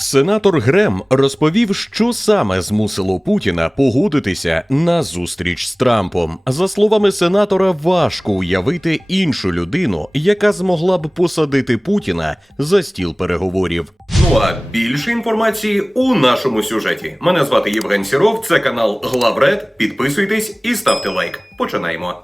Сенатор Грем розповів, що саме змусило Путіна погодитися на зустріч з Трампом. За словами сенатора, важко уявити іншу людину, яка змогла б посадити Путіна за стіл переговорів. Ну а більше інформації у нашому сюжеті. Мене звати Євген Сіров, це канал Главред. Підписуйтесь і ставте лайк. Починаємо.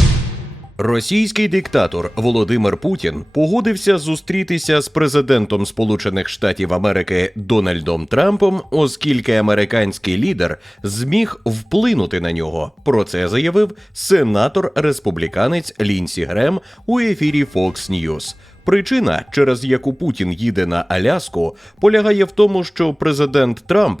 Російський диктатор Володимир Путін погодився зустрітися з президентом Сполучених Штатів Америки Дональдом Трампом, оскільки американський лідер зміг вплинути на нього. Про це заявив сенатор республіканець Лінсі Грем у ефірі Fox News. Причина, через яку Путін їде на Аляску, полягає в тому, що президент Трамп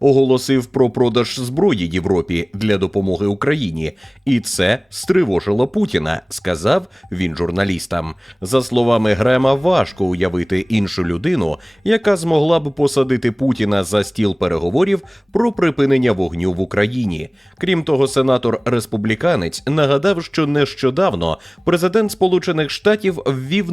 оголосив про продаж зброї Європі для допомоги Україні, і це стривожило Путіна, сказав він журналістам. За словами Грема, важко уявити іншу людину, яка змогла б посадити Путіна за стіл переговорів про припинення вогню в Україні. Крім того, сенатор республіканець нагадав, що нещодавно президент Сполучених Штатів ввів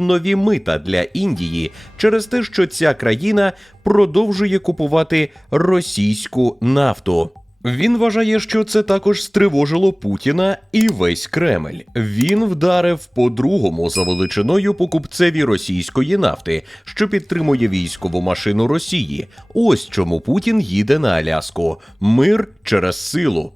нові мита для Індії через те, що ця країна продовжує купувати російську нафту. Він вважає, що це також стривожило Путіна і весь Кремль. Він вдарив по другому за величиною покупцеві російської нафти, що підтримує військову машину Росії. Ось чому Путін їде на Аляску. Мир через силу,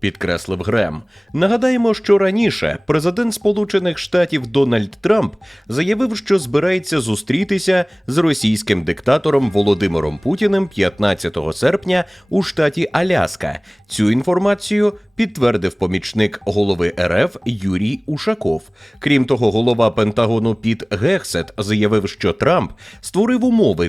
підкреслив Грем. Нагадаємо, що раніше президент Сполучених Штатів Дональд Трамп заявив, що збирається зустрітися з російським диктатором Володимиром Путіним 15 серпня у штаті Аляска. Цю інформацію підтвердив помічник голови РФ Юрій Ушаков. Крім того, голова Пентагону Піт Гексет заявив, що Трамп створив умови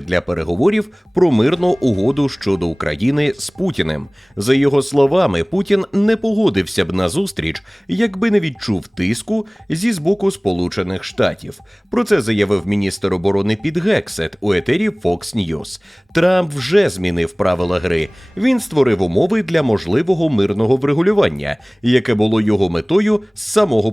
для переговорів про мирну угоду щодо України з Путіним. За його словами, Путін не погодився б на зустріч, якби не відчув тиску зі з боку Сполучених Штатів. Про це заявив міністр оборони Піт Гексет у етері Fox News. Трамп вже змінив правила гри. Він створив умови для можливого мирного врегулювання, яке було його метою з самого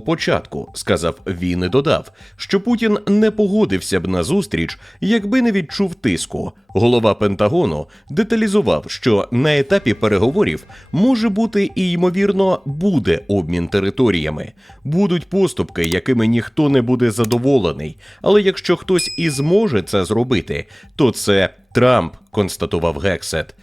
початку, сказав він і додав, що Путін не погодився б на зустріч, якби не відчув тиску. Голова Пентагону деталізував, що на етапі переговорів може бути і ймовірно буде обмін територіями. Будуть поступки, якими ніхто не буде задоволений. Але якщо хтось і зможе це зробити, то це Трамп, констатував Гексет.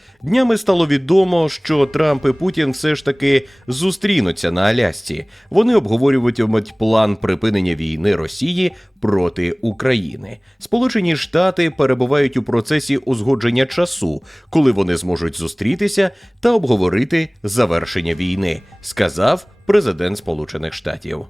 Днями стало відомо, що Трамп і Путін все ж таки зустрінуться на Алясці. Вони обговорюватимуть план припинення війни Росії проти України. Сполучені Штати перебувають у процесі узгодження часу, коли вони зможуть зустрітися та обговорити завершення війни, сказав президент Сполучених Штатів.